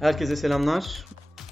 Herkese selamlar.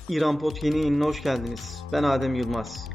İran Pot yeni yayınına hoş geldiniz. Ben Adem Yılmaz.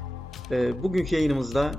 E, bugünkü yayınımızda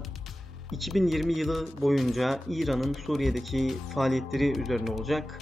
2020 yılı boyunca İran'ın Suriye'deki faaliyetleri üzerine olacak.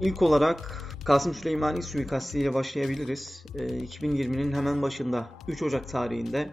İlk olarak Kasım Süleymani suikastiyle başlayabiliriz. E, 2020'nin hemen başında 3 Ocak tarihinde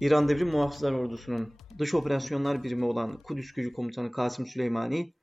İran Devrim Muhafızlar Ordusu'nun dış operasyonlar birimi olan Kudüs Gücü Komutanı Kasım Süleymani,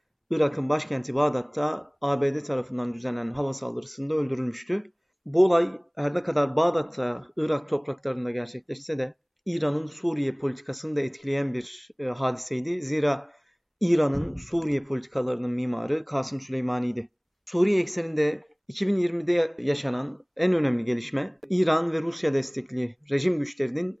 Irak'ın başkenti Bağdat'ta ABD tarafından düzenlenen hava saldırısında öldürülmüştü. Bu olay her ne kadar Bağdat'ta, Irak topraklarında gerçekleşse de İran'ın Suriye politikasını da etkileyen bir e, hadiseydi. Zira İran'ın Suriye politikalarının mimarı Kasım Süleymani'ydi. Suriye ekseninde 2020'de yaşanan en önemli gelişme İran ve Rusya destekli rejim güçlerinin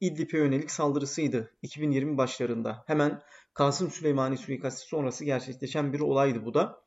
İdlib'e yönelik saldırısıydı 2020 başlarında. Hemen Kasım Süleymani suikasti sonrası gerçekleşen bir olaydı bu da.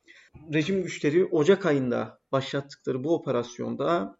Rejim güçleri Ocak ayında başlattıkları bu operasyonda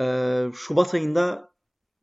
e, Şubat ayında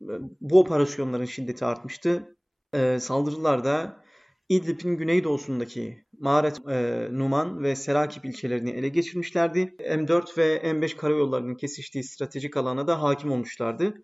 e, bu operasyonların şiddeti artmıştı. E, saldırılarda İdlib'in güneydoğusundaki Maret, e, Numan ve Serakip ilçelerini ele geçirmişlerdi. M4 ve M5 karayollarının kesiştiği stratejik alana da hakim olmuşlardı.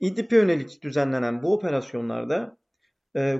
İdlib'e yönelik düzenlenen bu operasyonlarda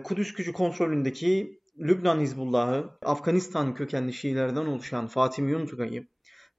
Kudüs gücü kontrolündeki Lübnan Hizbullah'ı, Afganistan kökenli Şiilerden oluşan Fatimi Yuntugay'ı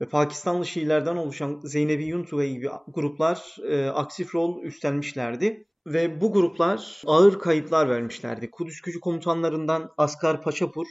ve Pakistanlı Şiilerden oluşan Zeynebi Yuntugay gibi gruplar e, aktif rol üstlenmişlerdi. Ve bu gruplar ağır kayıplar vermişlerdi. Kudüs gücü komutanlarından Askar Paşapur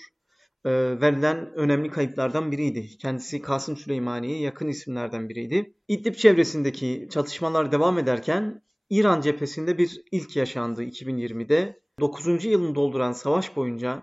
e, verilen önemli kayıplardan biriydi. Kendisi Kasım Süleymani'ye yakın isimlerden biriydi. İdlib çevresindeki çatışmalar devam ederken İran cephesinde bir ilk yaşandı 2020'de. 9. yılını dolduran savaş boyunca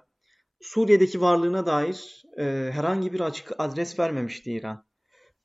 Suriye'deki varlığına dair e, herhangi bir açık adres vermemişti İran.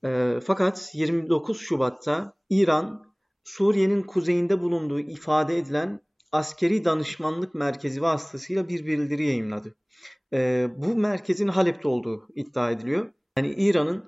E, fakat 29 Şubat'ta İran Suriye'nin kuzeyinde bulunduğu ifade edilen askeri danışmanlık merkezi vasıtasıyla bir bildiri yayınladı. E, bu merkezin Halep'te olduğu iddia ediliyor. Yani İran'ın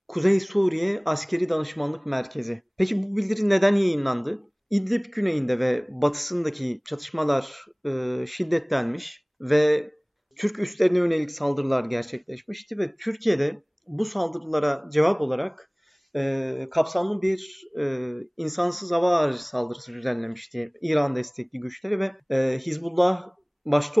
Kuzey Suriye Askeri Danışmanlık Merkezi. Peki bu bildiri neden yayınlandı? İdlib güneyinde ve batısındaki çatışmalar e, şiddetlenmiş ve Türk üslerine yönelik saldırılar gerçekleşmişti ve Türkiye'de bu saldırılara cevap olarak e, kapsamlı bir e, insansız hava aracı saldırısı düzenlemişti İran destekli güçleri ve e, Hizbullah başta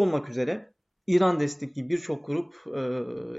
olmak üzere İran destekli birçok grup e,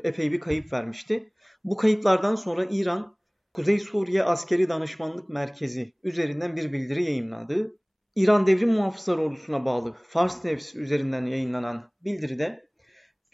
epey bir kayıp vermişti. Bu kayıplardan sonra İran Kuzey Suriye Askeri Danışmanlık Merkezi üzerinden bir bildiri yayınladı. İran Devrim Muhafızlar Ordusu'na bağlı Fars Nefs üzerinden yayınlanan bildiride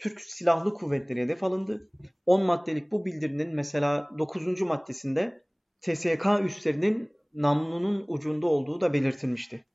Türk Silahlı Kuvvetleri hedef alındı. 10 maddelik bu bildirinin mesela 9. maddesinde TSK üslerinin namlunun ucunda olduğu da belirtilmişti.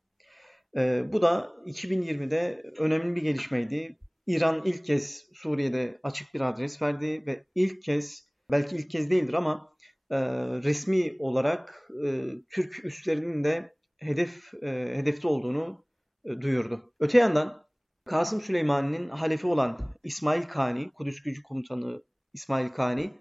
Ee, bu da 2020'de önemli bir gelişmeydi. İran ilk kez Suriye'de açık bir adres verdi ve ilk kez, belki ilk kez değildir ama e, resmi olarak e, Türk üslerinin de hedef e, hedefte olduğunu e, duyurdu. Öte yandan Kasım Süleyman'ın halefi olan İsmail Kani, Kudüs Gücü Komutanı İsmail Kani,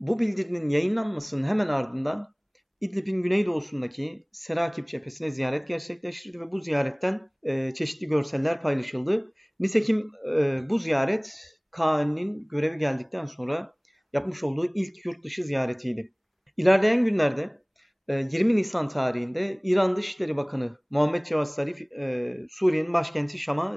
bu bildirinin yayınlanmasının hemen ardından İdlib'in güneydoğusundaki Serakip cephesine ziyaret gerçekleştirdi ve bu ziyaretten e, çeşitli görseller paylaşıldı. Nitekim e, bu ziyaret Kani'nin görevi geldikten sonra yapmış olduğu ilk yurt dışı ziyaretiydi. İlerleyen günlerde 20 ee, Nisan tarihinde İran Dışişleri Bakanı Muhammed Cevat Zarif e, Suriye'nin başkenti Şam'a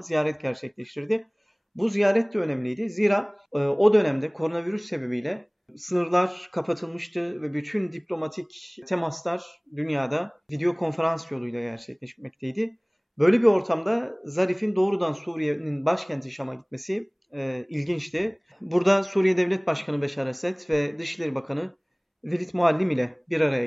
ziyaret gerçekleştirdi. Bu ziyaret de önemliydi. Zira e, o dönemde koronavirüs sebebiyle sınırlar kapatılmıştı ve bütün diplomatik temaslar dünyada video konferans yoluyla gerçekleşmekteydi. Böyle bir ortamda Zarif'in doğrudan Suriye'nin başkenti Şam'a gitmesi e, ilginçti. Burada Suriye Devlet Başkanı Beşar Esed ve Dışişleri Bakanı Velid Muallim ile bir araya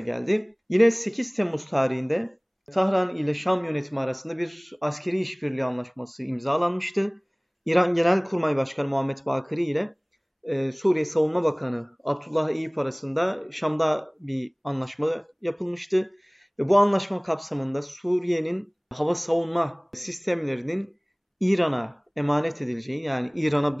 geldi. Yine 8 Temmuz tarihinde Tahran ile Şam yönetimi arasında bir askeri işbirliği anlaşması imzalanmıştı. İran Genelkurmay Başkanı Muhammed Bakri ile e, Suriye Savunma Bakanı Abdullah Eyüp arasında Şam'da bir anlaşma yapılmıştı. Ve bu anlaşma kapsamında Suriye'nin hava savunma sistemlerinin İran'a emanet edileceği yani İran'a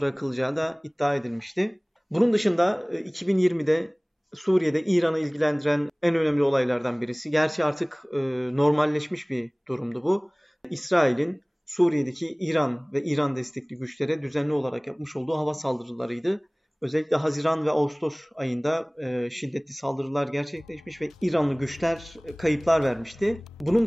bırakılacağı da iddia edilmişti. Bunun dışında 2020'de Suriye'de İran'ı ilgilendiren en önemli olaylardan birisi. Gerçi artık e, normalleşmiş bir durumdu bu. İsrail'in Suriye'deki İran ve İran destekli güçlere düzenli olarak yapmış olduğu hava saldırılarıydı. Özellikle Haziran ve Ağustos ayında e, şiddetli saldırılar gerçekleşmiş ve İranlı güçler e, kayıplar vermişti. Bunun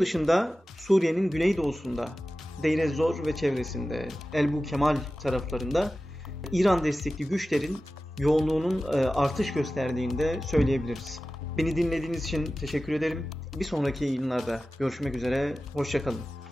dışında Suriye'nin güneydoğusunda Deir ez-Zor ve çevresinde Elbu Kemal taraflarında İran destekli güçlerin yoğunluğunun e, artış gösterdiğini de söyleyebiliriz. Beni dinlediğiniz için teşekkür ederim. Bir sonraki yayınlarda görüşmek üzere. Hoşçakalın.